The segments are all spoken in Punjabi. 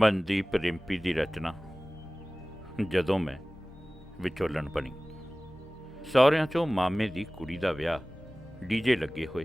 ਮਨਦੀਪ ਰਿੰਪੀ ਦੀ ਰਚਨਾ ਜਦੋਂ ਮੈਂ ਵਿਚੋਲਣ ਬਣੀ। ਸਹੁਰਿਆਂ ਚੋਂ ਮਾਮੇ ਦੀ ਕੁੜੀ ਦਾ ਵਿਆਹ ਡੀਜੇ ਲੱਗੇ ਹੋਏ,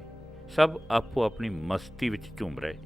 ਸਭ ਆਪੋ ਆਪਣੀ ਮਸਤੀ ਵਿੱਚ ਝੂਮ ਰਹੇ।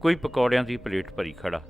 ਕੋਈ ਪਕੌੜਿਆਂ ਦੀ ਪਲੇਟ ਭਰੀ ਖੜਾ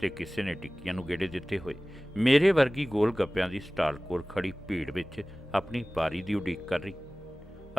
ਤੇ ਕਿਸੇ ਨੇ ਟਿੱਕੀਆਂ ਨੂੰ ਗੇੜੇ ਦਿੱਤੇ ਹੋਏ। ਮੇਰੇ ਵਰਗੀ ਗੋਲ ਗੱਪਿਆਂ ਦੀ ਸਟਾਲ ਕੋਲ ਖੜੀ ਭੀੜ ਵਿੱਚ ਆਪਣੀ ਪਾਰੀ ਦੀ ਉਡੀਕ ਕਰ ਰਹੀ।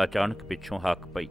ਅਚਾਨਕ ਪਿੱਛੋਂ ਹੱਕ ਪਈ,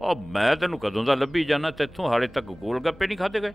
ਉਹ ਮੈਂ ਤੈਨੂੰ ਕਦੋਂ ਦਾ ਲੱਭੀ ਜਾਣਾ ਤੇਥੋਂ ਹਾਲੇ ਤੱਕ ਗੋਲ ਗੱਪੇ ਨਹੀਂ ਖਾਦੇ ਗਏ?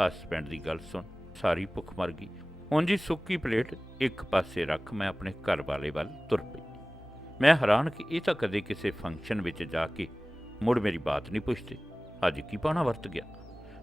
ਹਸਬੈਂਡ ਦੀ ਗੱਲ ਸੁਣ, ਸਾਰੀ ਭੁੱਖ ਮਰ ਗਈ। ਹੁਣ ਜੀ ਸੁੱਕੀ ਪਲੇਟ ਇੱਕ ਪਾਸੇ ਰੱਖ ਮੈਂ ਆਪਣੇ ਘਰ ਵਾਲੇ ਵੱਲ ਤੁਰ ਪਈ। ਮੈਂ ਹੈਰਾਨ ਕਿ ਇਹ ਤਾਂ ਕਦੇ ਕਿਸੇ ਫੰਕਸ਼ਨ ਵਿੱਚ ਜਾ ਕੇ ਮੁੜ ਮੇਰੀ ਬਾਤ ਨਹੀਂ ਪੁੱਛਦੇ। ਅੱਜ ਕੀ ਪਾਣਾ ਵਰਤ ਗਿਆ?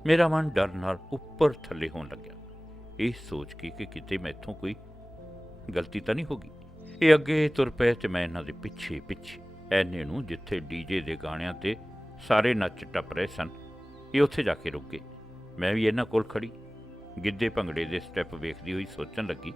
ਮੇਰਾ ਮਨ ਡਰ ਨਾਲ ਉੱਪਰ ਥੱਲੇ ਹੋਣ ਲੱਗਿਆ। ਇਹ ਸੋਚ ਕੇ ਕਿ ਕਿਤੇ ਮੈਥੋਂ ਕੋਈ ਗਲਤੀ ਤਾਂ ਨਹੀਂ ਹੋ ਗਈ। ਇਹ ਅੱਗੇ ਤੁਰ ਪਏ ਤੇ ਮੈਂ ਇਹਨਾਂ ਦੇ ਪਿੱਛੇ ਪਿੱਛੇ, ਐਨੇ ਨੂੰ ਜਿੱਥੇ ਡੀਜੇ ਦੇ ਗਾਣਿਆਂ ਤੇ ਸਾਰੇ ਨੱਚ ਟੱਪ ਰਹੇ ਸਨ, ਇਹ ਉੱਥੇ ਜਾ ਕੇ ਰੁਕ ਗਏ। ਮੈਂ ਵੀ ਇਹਨਾਂ ਕੋਲ ਖੜੀ। ਗਿੱਧੇ ਭੰਗੜੇ ਦੇ ਸਟੈਪ ਵੇਖਦੀ ਹੋਈ ਸੋਚਣ ਲੱਗੀ,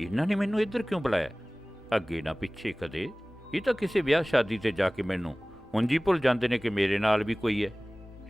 ਇਹਨਾਂ ਨੇ ਮੈਨੂੰ ਇੱਧਰ ਕਿਉਂ ਬੁਲਾਇਆ? ਅੱਗੇ ਨਾ ਪਿੱਛੇ ਕਦੇ। ਇਹ ਤਾਂ ਕਿਸੇ ਵਿਆਹ ਸ਼ਾਦੀ ਤੇ ਜਾ ਕੇ ਮੈਨੂੰ ਉਂਝੀ ਭੁੱਲ ਜਾਂਦੇ ਨੇ ਕਿ ਮੇਰੇ ਨਾਲ ਵੀ ਕੋਈ ਹੈ।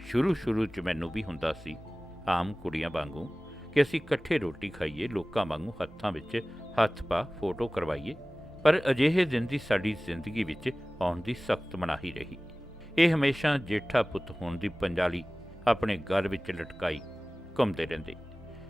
ਸ਼ੁਰੂ ਸ਼ੁਰੂ 'ਚ ਮੈਨੂੰ ਵੀ ਹੁੰਦਾ ਸੀ, ਆਮ ਕੁੜੀਆਂ ਵਾਂਗੂ, ਕਿ ਅਸੀਂ ਇਕੱਠੇ ਰੋਟੀ ਖਾਈਏ, ਲੋਕਾਂ ਵਾਂਗੂ ਹੱਥਾਂ ਵਿੱਚ ਹੱਥ ਪਾ ਫੋਟੋ ਕਰਵਾਈਏ। ਪਰ ਅਜਿਹੇ ਦਿਨ ਦੀ ਸਾਡੀ ਜ਼ਿੰਦਗੀ ਵਿੱਚ ਆਉਣ ਦੀ ਸਖਤ ਮਨਾਹੀ ਰਹੀ। ਇਹ ਹਮੇਸ਼ਾ ਜੇਠਾ ਪੁੱਤ ਹੋਣ ਦੀ ਪੰਜਾਲੀ ਆਪਣੇ ਘਰ ਵਿੱਚ ਲਟਕਾਈ, ਘੁੰਮਦੇ ਰਹਿੰਦੇ।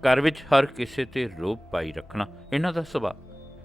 ਘਰ ਵਿੱਚ ਹਰ ਕਿਸੇ ਤੇ ਰੋਪ ਪਾਈ ਰੱਖਣਾ ਇਹਨਾਂ ਦਾ ਸੁਭਾਅ।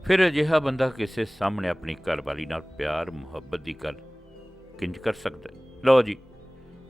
ਫਿਰ ਅਜਿਹਾ ਬੰਦਾ ਕਿਸੇ ਸਾਹਮਣੇ ਆਪਣੀ ਘਰਵਾਲੀ ਨਾਲ ਪਿਆਰ, ਮੁਹੱਬਤ ਦੀ ਗੱਲ ਕਿੰਜ ਕਰ ਸਕਦਾ ਲਓ ਜੀ,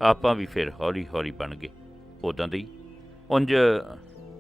ਆਪਾਂ ਵੀ ਫਿਰ ਹੌਲੀ ਹੌਲੀ ਬਣ ਗਏ। ਉਦਾਂ ਦੇ ਹੀ। ਉਂਝ,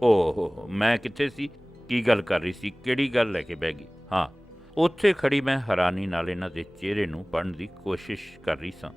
ਓਹ, ਮੈਂ ਕਿੱਥੇ ਸੀ? ਕੀ ਗੱਲ ਕਰ ਰਹੀ ਸੀ? ਕਿਹੜੀ ਗੱਲ ਲੈ ਕੇ ਬਹਿ ਗਈ? ਹਾਂ, ਉੱਥੇ ਖੜੀ ਮੈਂ ਹੈਰਾਨੀ ਨਾਲ ਇਹਨਾਂ ਦੇ ਚਿਹਰੇ ਨੂੰ ਪੜਨ ਦੀ ਕੋਸ਼ਿਸ਼ ਕਰ ਰਹੀ ਸਾਂ।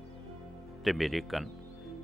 ਤੇ ਮੇਰੇ ਕੰਨ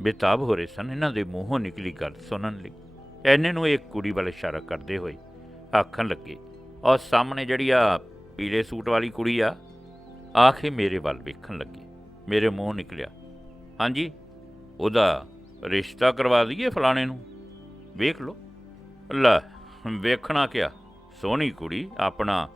ਬੇਤਾਬ ਹੋ ਰਹੇ ਸਨ। ਇਹਨਾਂ ਦੇ ਮੂੰਹੋਂ ਨਿਕਲੀ ਗੱਲ ਸੁਣਨ ਲਈ। ਐਨੇ ਨੂੰ ਇੱਕ ਕੁੜੀ ਵੱਲ ਇਸ਼ਾਰਾ ਕਰਦੇ ਹੋਏ ਆਖਣ ਲੱਗੇ ਔਰ ਸਾਹਮਣੇ ਜਿਹੜੀ ਆ ਪੀਲੇ ਸੂਟ ਵਾਲੀ ਕੁੜੀ ਆ। ਆਖੇ ਮੇਰੇ ਵੱਲ ਵੇਖਣ ਲੱਗੀ। ਮੇਰੇ ਮੂੰਹ ਨਿਕਲਿਆ, ਹਾਂਜੀ, ਉਹਦਾ ਰਿਸ਼ਤਾ ਕਰਵਾ ਦਈਏ ਫਲਾਣੇ ਨੂੰ। ਵੇਖ ਲਓ। ਲੈ, ਵੇਖਣਾ ਕਿਆ? ਸੋਹਣੀ ਕੁੜੀ, ਆਪਣਾ,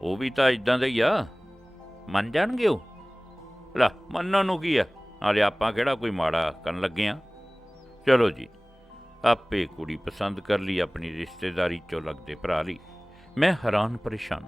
ਉਹ ਵੀ ਤਾਂ ਇਦਾਂ ਦਾ ਹੀ ਆ। ਮੰਨ ਜਾਣਗੇ ਉਹ? ਲੈ, ਮੰਨਣ ਨੂੰ ਕੀ ਆ? ਨਾਲੇ ਆਪਾਂ ਕਿਹੜਾ ਕੋਈ ਮਾੜਾ ਕਰਨ ਲੱਗੇ ਆ? ਚਲੋ ਜੀ, ਆਪੇ ਕੁੜੀ ਪਸੰਦ ਕਰ ਲਈ ਆਪਣੀ ਰਿਸ਼ਤੇਦਾਰੀ ਚੋਂ ਲੱਗਦੇ ਭਰਾ ਲਈ। ਮੈਂ ਹੈਰਾਨ ਪਰੇਸ਼ਾਨ।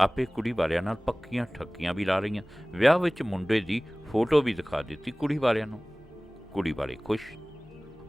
ਆਪੇ ਕੁੜੀ ਵਾਲਿਆਂ ਨਾਲ ਪੱਕੀਆਂ ਠੱਕੀਆਂ ਵੀ ਲਾ ਰਹੀਆਂ। ਵਿਆਹ ਵਿੱਚ ਮੁੰਡੇ ਦੀ ਫੋਟੋ ਵੀ ਦਿਖਾ ਦਿੱਤੀ ਕੁੜੀ ਵਾਲਿਆਂ ਨੂੰ। ਕੁੜੀ ਵਾਲੇ ਖੁਸ਼।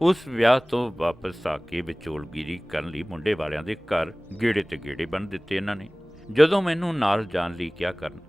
ਉਸ ਵਿਆਹ ਤੋਂ ਵਾਪਸ ਆ ਕੇ ਵਿਚੋਲਗਿਰੀ ਕਰਨ ਲਈ ਮੁੰਡੇ ਵਾਲਿਆਂ ਦੇ ਘਰ ਗੇੜੇ ਤੇ ਗੇੜੇ ਬੰਨ ਦਿੱਤੇ ਇਹਨਾਂ ਨੇ। ਜਦੋਂ ਮੈਨੂੰ ਨਾਲ ਜਾਣ ਲਈ ਕਿਹਾ ਕਰਨ,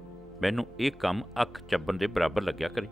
ਮੈਨੂੰ ਇਹ ਕੰਮ ਅੱਖ ਚੱਬਣ ਦੇ ਬਰਾਬਰ ਲੱਗਿਆ ਕਰੇ।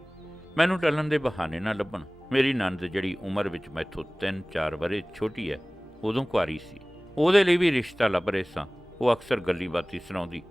ਮੈਨੂੰ ਟਲਣ ਦੇ ਬਹਾਨੇ ਨਾ ਲੱਭਣ। ਮੇਰੀ ਨੰਦ ਜਿਹੜੀ ਉਮਰ ਵਿੱਚ ਮੈਥੋਂ 3-4 ਵਰੇ ਛੋਟੀ ਹੈ ਉਦੋਂ ਕੁਆਰੀ ਸੀ। ਉਹਦੇ ਲਈ ਵੀ ਰਿਸ਼ਤਾ ਲੱਭ ਰਹੇ ਸਾਂ। ਉਹ ਅਕਸਰ ਗੱਲੀ ਬਾਤੀ ਸੁਣਾਉਂਦੀ,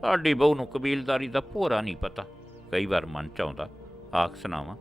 ਸਾਡੀ ਬਹੂ ਨੂੰ ਕਬੀਲਦਾਰੀ ਦਾ ਭੋਰਾ ਨਹੀਂ ਪਤਾ। ਕਈ ਵਾਰ ਮਨ ਚ ਆਉਂਦਾ, ਆਖ ਸੁਣਾਵਾਂ,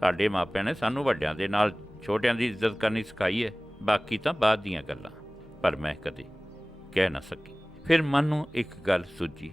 ਸਾਡੇ ਮਾਪਿਆਂ ਨੇ ਸਾਨੂੰ ਵੱਡਿਆਂ ਦੇ ਨਾਲ ਛੋਟਿਆਂ ਦੀ ਇੱਜ਼ਤ ਕਰਨੀ ਸਿਖਾਈ ਹੈ ਬਾਕੀ ਤਾਂ ਬਾਅਦ ਦੀਆਂ ਗੱਲਾਂ। ਪਰ ਮੈਂ ਕਦੇ ਕਹਿ ਨਾ ਸਕੀ। ਫਿਰ ਮਨ ਨੂੰ ਇੱਕ ਗੱਲ ਸੁੱਝੀ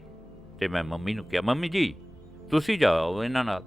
ਤੇ ਮੈਂ ਮੰਮੀ ਨੂੰ ਕਿਹਾ, ਮੰਮੀ ਜੀ, ਤੁਸੀਂ ਜਾਓ ਇਹਨਾਂ ਨਾਲ।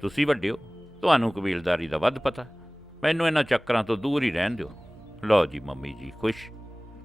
ਤੁਸੀਂ ਵੱਡੇ ਹੋ, ਤੁਹਾਨੂੰ ਕਬੀਲਦਾਰੀ ਦਾ ਵੱਧ ਪਤਾ। ਮੈਨੂੰ ਇਹਨਾਂ ਚੱਕਰਾਂ ਤੋਂ ਦੂਰ ਹੀ ਰਹਿਣ ਦਿਓ। ਲਓ ਜੀ ਮੰਮੀ ਜੀ, ਖੁਸ਼।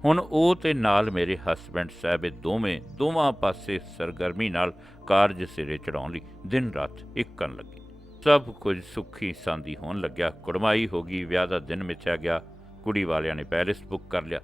ਹੁਣ ਉਹ ਤੇ ਨਾਲ ਮੇਰੇ ਹਸਬੈਂਡ ਸਾਹਿਬ ਇਹ ਦੋਵੇਂ, ਦੋਵਾਂ ਪਾਸੇ ਸਰਗਰਮੀ ਨਾਲ ਕਾਰਜ ਸਿਰੇ ਚੜਾਉਣ ਲਈ ਦਿਨ ਰਾਤ ਇੱਕ ਕਰਨ ਲੱਗੇ। ਸਭ ਕੁਝ ਸੁੱਖੀ ਸਾਂਦੀ ਹੋਣ ਲੱਗਿਆ, ਕੁੜਮਾਈ ਹੋ ਗਈ, ਵਿਆਹ ਦਾ ਦਿਨ ਮਿਥਿਆ ਗਿਆ, ਕੁੜੀ ਵਾਲਿਆਂ ਨੇ ਪੈਰਿਸ ਬੁੱਕ ਕਰ ਲਿਆ।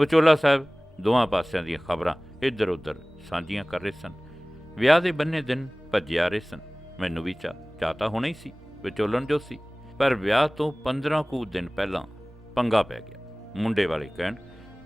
ਵਿਚੋਲਾ ਸਾਹਿਬ, ਦੋਵਾਂ ਪਾਸਿਆਂ ਦੀਆਂ ਖਬਰਾਂ ਇੱਧਰ ਉੱਧਰ ਸਾਂਝੀਆਂ ਕਰ ਰਹੇ ਸਨ। ਵਿਆਹ ਦੇ ਬੰਨੇ ਦਿਨ ਭੱਜਿਆ ਰਹੇ ਸਨ। ਮੈਨੂੰ ਵੀ ਚਾਹ ਚਾਹਤਾ ਹੋਣਾ ਹੀ ਸੀ, ਵਿਚੋਲਣ ਜੋ ਸੀ, ਪਰ ਵਿਆਹ ਤੋਂ 15 ਕੁ ਦਿਨ ਪਹਿਲਾਂ ਪੰਗਾ ਪੈ ਗਿਆ। ਮੁੰਡੇ ਵਾਲੇ ਕਹਿਣ,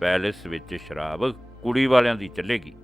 ਪੈਲੇਸ ਵਿੱਚ ਸ਼ਰਾਬ ਕੁੜੀ ਵਾਲਿਆਂ ਦੀ ਚੱਲੇਗੀ।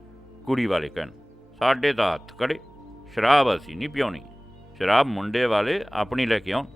ਕੁੜੀ ਵਾਲੇ ਕਹਿਣ, ਸਾਡੇ ਤਾਂ ਹੱਥ ਕੜੇ ਸ਼ਰਾਬ ਅਸੀਂ ਨਹੀਂ ਪਿਉਣੀ। ਸ਼ਰਾਬ ਮੁੰਡੇ ਵਾਲੇ ਆਪਣੀ ਲੈ ਕੇ ਆਉਣ।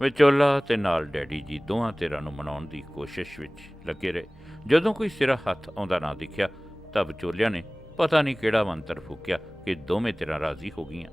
ਵਿਚੋਲਾ ਤੇ ਨਾਲ ਡੈਡੀ ਜੀ ਦੋਹਾਂ ਧਿਰਾਂ ਨੂੰ ਮਨਾਉਣ ਦੀ ਕੋਸ਼ਿਸ਼ ਵਿੱਚ ਲੱਗੇ ਰਹੇ। ਜਦੋਂ ਕੋਈ ਸਿਰਾ ਹੱਥ ਆਉਂਦਾ ਨਾ ਦਿਖਿਆ, ਤਾਂ ਵਿਚੋਲਿਆਂ ਨੇ ਪਤਾ ਨਹੀਂ ਕਿਹੜਾ ਮੰਤਰ ਫੂਕਿਆ ਕਿ ਦੋਵੇਂ ਧਿਰਾਂ ਰਾਜ਼ੀ ਹੋ ਗਈਆਂ।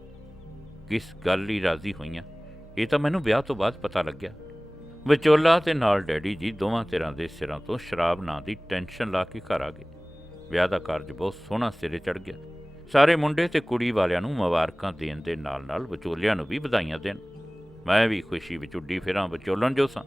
ਕਿਸ ਗੱਲ ਲਈ ਰਾਜ਼ੀ ਹੋਈਆਂ? ਇਹ ਤਾਂ ਮੈਨੂੰ ਵਿਆਹ ਤੋਂ ਬਾਅਦ ਪਤਾ ਲੱਗਿਆ। ਵਿਚੋਲਾ ਤੇ ਨਾਲ ਡੈਡੀ ਜੀ ਦੋਵਾਂ ਧਿਰਾਂ ਦੇ ਸਿਰਾਂ ਤੋਂ ਸ਼ਰਾਬ ਨਾਂ ਦੀ ਟੈਨਸ਼ਨ ਲਾ ਕੇ ਘਰ ਆ ਗਏ। ਵਿਆਹ ਦਾ ਕਾਰਜ ਬਹੁਤ ਸੋਹਣਾ ਸਿਰੇ ਚੜ ਗਿਆ। ਸਾਰੇ ਮੁੰਡੇ ਤੇ ਕੁੜੀ ਵਾਲਿਆਂ ਨੂੰ ਮੁਬਾਰਕਾਂ ਦੇਣ ਦੇ ਨਾਲ-ਨਾਲ ਵਿਚੋਲਿਆਂ ਨੂੰ ਵੀ ਵਧਾਈਆਂ ਦੇਣ। ਮੈਂ ਵੀ ਖੁਸ਼ੀ ਵਿੱਚ ਉੱਡੀ ਫਿਰਾਂ ਵਿਚੋਲਣ ਜੋ ਸਾਂ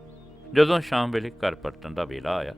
ਜਦੋਂ ਸ਼ਾਮ ਵੇਲੇ ਘਰ ਪਰਤਣ ਦਾ ਵੇਲਾ ਆਇਆ,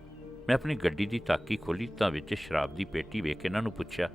ਮੈਂ ਆਪਣੀ ਗੱਡੀ ਦੀ ਤਾਕੀ ਖੋਲੀ ਤਾਂ ਵਿੱਚ ਸ਼ਰਾਬ ਦੀ ਪੇਟੀ ਵੇਖ ਕੇ ਇਹਨਾਂ ਨੂੰ ਪੁੱਛਿਆ,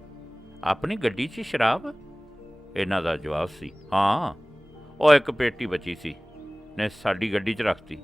ਆਪਣੀ ਗੱਡੀ 'ਚ ਸ਼ਰਾਬ? ਇਹਨਾਂ ਦਾ ਜਵਾਬ ਸੀ, ਹਾਂ, ਉਹ ਇੱਕ ਪੇਟੀ ਬਚੀ ਸੀ, ਨੇ ਸਾਡੀ ਗੱਡੀ 'ਚ ਰੱਖਤੀ।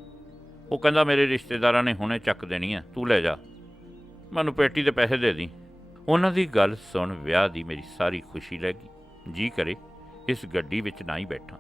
ਉਹ ਕਹਿੰਦਾ, ਮੇਰੇ ਰਿਸ਼ਤੇਦਾਰਾਂ ਨੇ ਹੁਣੇ ਚੱਕ ਦੇਣੀ ਹੈ ਤੂੰ ਲੈ ਜਾ। ਮੈਨੂੰ ਪੇਟੀ ਦੇ ਪੈਸੇ ਦੇ ਦੀ। ਉਹਨਾਂ ਦੀ ਗੱਲ ਸੁਣ ਵਿਆਹ ਦੀ ਮੇਰੀ ਸਾਰੀ ਖੁਸ਼ੀ ਲੈ ਗਈ। ਜੀ ਕਰੇ, ਇਸ ਗੱਡੀ ਵਿੱਚ ਨਾ ਹੀ ਬੈਠਾਂ,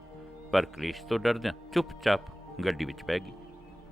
ਪਰ ਕਲੇਸ਼ ਤੋਂ ਡਰਦਿਆਂ ਚੁੱਪਚਾਪ ਗੱਡੀ ਵਿੱਚ ਬਹਿ ਗਈ।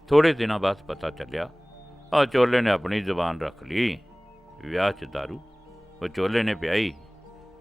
ਥੋੜੇ ਦਿਨਾਂ ਬਾਅਦ ਪਤਾ ਚੱਲਿਆ ਆ ਚੋਲੇ ਨੇ ਆਪਣੀ ਜ਼ੁਬਾਨ ਰੱਖ ਲਈ, ਵਿਆਹ 'ਚ ਦਾਰੂ। ਉਹ ਚੋਲੇ ਨੇ ਪਿਆਈ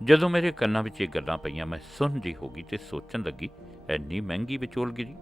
ਜਦੋਂ ਮੇਰੇ ਕੰਨਾਂ ਵਿੱਚ ਇਹ ਗੱਲਾਂ ਪਈਆਂ, ਮੈਂ ਸੁਣ ਜੀ ਹੋ ਗਈ ਤੇ ਸੋਚਣ ਲੱਗੀ, ਐਨੀ ਮਹਿੰਗੀ ਵਿਚੋਲਗਿਰੀ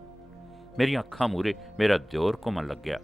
ਮੇਰੀਆਂ ਅੱਖਾਂ ਮੂਰੇ ਮੇਰਾ ਦਿਓਰ ਘੁੰਮਣ ਲੱਗਿਆ।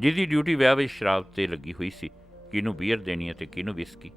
ਜਿਹਦੀ ਡਿਊਟੀ ਵਿਆਹ ਵਿੱਚ ਸ਼ਰਾਬ ਤੇ ਲੱਗੀ ਹੋਈ ਸੀ, ਕਿਹਨੂੰ ਬੀਅਰ ਦੇਣੀ ਹੈ ਤੇ ਕਿਹਨੂੰ ਵਿਸਕੀ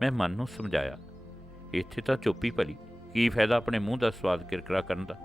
ਮੈਂ ਮਨ ਨੂੰ ਸਮਝਾਇਆ, ਇੱਥੇ ਤਾਂ ਚੁੱਪੀ ਭਲੀ, ਕੀ ਫਾਇਦਾ ਆਪਣੇ ਮੂੰਹ ਦਾ ਸਵਾਦ ਕਿਰਕਰਾ ਕਰਨ ਦਾ?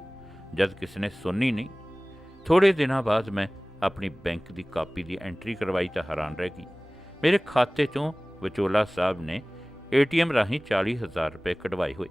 ਜਦ ਕਿਸੇ ਨੇ ਸੁਣਨੀ ਨਹੀਂ? ਥੋੜੇ ਦਿਨਾਂ ਬਾਅਦ ਮੈਂ ਆਪਣੀ ਬੈਂਕ ਦੀ ਕਾਪੀ ਦੀ ਐਂਟਰੀ ਕਰਵਾਈ ਤਾਂ ਹੈਰਾਨ ਰਹਿ ਗਈ। ਮੇਰੇ ਖਾਤੇ 'ਚੋਂ ਵਿਚੋਲਾ ਸਾਹਿਬ ਨੇ ਏਟੀਐਮ ਰਾਹੀਂ 40000 ਰੁਪਏ ਕਢਵਾਏ ਹੋਏ।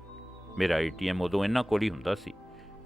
ਮੇਰਾ ਏਟੀਐਮ ਉਦੋਂ ਇਹਨਾਂ ਕੋਲ ਹੀ ਹੁੰਦਾ ਸੀ।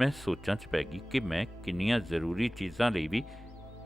ਮੈਂ ਸੋਚਾਂ 'ਚ ਪੈ ਗਈ ਕਿ ਮੈਂ ਕਿੰਨੀਆਂ ਜ਼ਰੂਰੀ ਚੀਜ਼ਾਂ ਲਈ ਵੀ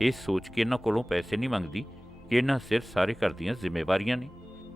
ਇਹ ਸੋਚ ਕੇ ਇਹਨਾਂ ਕੋਲੋਂ ਪੈਸੇ ਨਹੀਂ ਮੰਗਦੀ ਕਿ ਇਹਨਾਂ ਸਿਰ ਸਾਰੇ ਘਰ ਦੀਆਂ ਜ਼ਿੰਮੇਵਾਰੀਆਂ ਨੇ।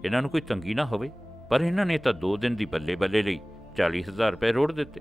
ਇਹਨਾਂ ਨੂੰ ਕੋਈ ਤੰਗੀ ਨਾ ਹੋਵੇ, ਪਰ ਇਹਨਾਂ ਨੇ ਤਾਂ 2 ਦਿਨ ਦੀ ਬੱਲੇ ਬੱਲੇ ਲਈ 40000 ਰੁਪਏ ਰੋੜ ਦਿੱਤੇ।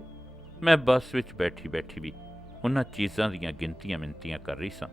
ਮੈਂ ਬੱਸ ਵਿੱਚ ਬੈਠੀ ਬੈਠੀ ਵੀ ਉਹਨਾਂ ਚੀਜ਼ਾਂ ਦੀਆਂ ਗਿਣਤੀਆਂ ਮਿੰਤੀਆਂ ਕਰ ਰਹੀ ਸਾਂ,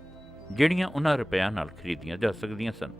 ਜਿਹੜੀਆਂ ਉਹਨਾਂ ਰੁਪਿਆਂ ਨਾਲ ਖਰੀਦੀਆਂ ਜਾ ਸਕਦੀਆਂ ਸਨ।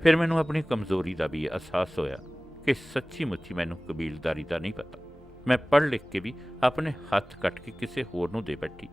ਫਿਰ ਮੈਨੂੰ ਆਪਣੀ ਕਮਜ਼ੋਰੀ ਦਾ ਵੀ ਅਹਿਸਾਸ ਹੋਇਆ ਕਿ ਸੱਚੀ ਮੁੱਚੀ ਮੈਨੂੰ ਕਬੀਲਦਾਰੀ ਦਾ ਨਹੀਂ ਪਤਾ। ਮੈਂ ਪੜ੍ਹ ਲਿਖ ਕੇ ਵੀ ਆਪਣੇ ਹੱਥ ਕੱਟ ਕੇ ਕਿਸੇ ਹੋਰ ਨੂੰ ਦੇ ਬੈਠੀ।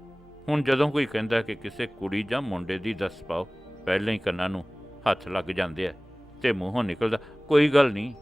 ਹੁਣ ਜਦੋਂ ਕੋਈ ਕਹਿੰਦਾ ਕਿ ਕਿਸੇ ਕੁੜੀ ਜਾਂ ਮੁੰਡੇ ਦੀ ਦੱਸ ਪਾਓ, ਪਹਿਲਾਂ ਹੀ ਕੰਨਾਂ ਨੂੰ ਹੱਥ ਲੱਗ ਜਾਂਦੇ ਆ ਤੇ ਮੂੰਹੋਂ ਨਿਕਲਦਾ, ਕੋਈ ਗੱਲ ਨਹੀਂ,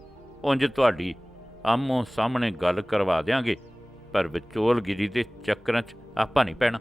ਉਂਝ ਤੁਹਾਡੀ ਆਮੋ ਸਾਹਮਣੇ ਗੱਲ ਕਰਵਾ ਦਿਆਂਗੇ, ਪਰ ਵਿਚੋਲਗਿਰੀ ਦੇ ਚੱਕਰਾਂ 'ਚ ਆਪਾਂ ਨਹੀਂ ਪੈਣਾ।